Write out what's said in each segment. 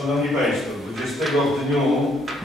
Szanowni Państwo, 20 w dniu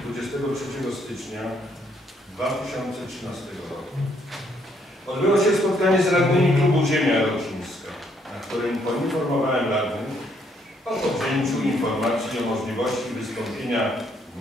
23 stycznia 2013 roku odbyło się spotkanie z radnymi klubu Ziemia Roczyńska, na którym poinformowałem radnych o powzięciu informacji o możliwości wystąpienia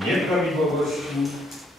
nieprawidłowości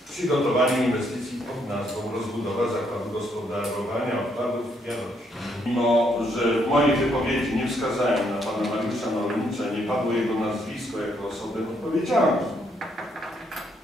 w przygotowaniu inwestycji pod nazwą rozbudowa zakładu gospodarowania odpadów w Janocie. Mimo, że w mojej wypowiedzi nie wskazałem na pana Mariusza Małonicza, nie padło jego nazwisko jako osobę odpowiedzialną.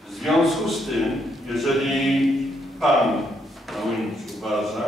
W związku z tym, jeżeli pan Małonicz uważa,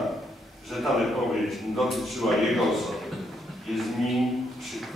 że ta wypowiedź dotyczyła jego osoby, jest mi przykro.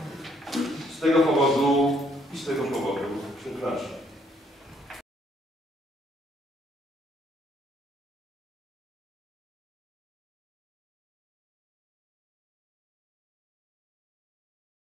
Z tego powodu i z tego powodu przepraszam.